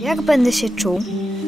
Jak będę się czuł,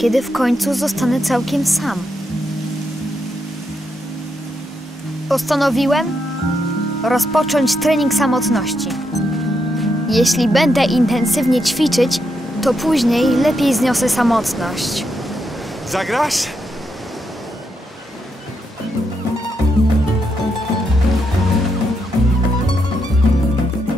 kiedy w końcu zostanę całkiem sam? Postanowiłem rozpocząć trening samotności. Jeśli będę intensywnie ćwiczyć, to później lepiej zniosę samotność. Zagrasz?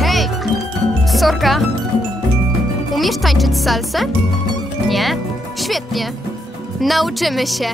Hej, Sorka? Umiesz tańczyć salsę? Nie? Świetnie. Nauczymy się.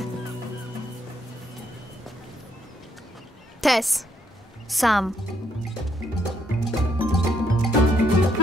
Tess, Sam.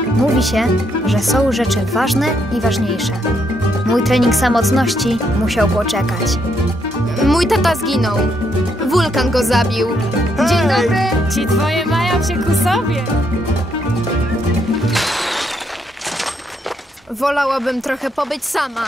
Mówi się, że są rzeczy ważne i ważniejsze. Mój trening samotności musiał poczekać. mój tata zginął. Wulkan go zabił. Dzień dobry. Ci twoje mają się ku sobie. Wolałabym trochę pobyć sama.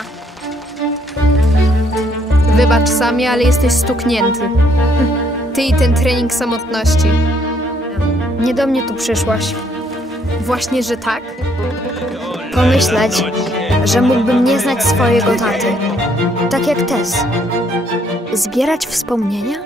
Wybacz sami, ale jesteś stuknięty. Ty i ten trening samotności. Nie do mnie tu przyszłaś. Właśnie, że tak? Pomyśleć, że mógłbym nie znać swojego taty. Tak jak Tess. Zbierać wspomnienia?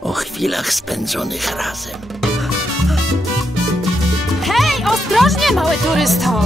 o chwilach spędzonych razem. Hej, ostrożnie, mały turysto!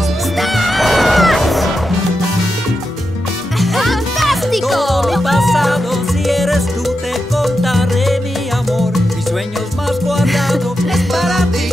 quieres tú te contaré mi amor, mis sueños más guardados es para ti,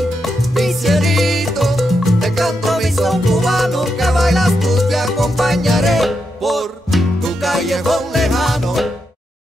mi cielito, te canto mi son cubano, que bailas tú te acompañaré por tu callejón.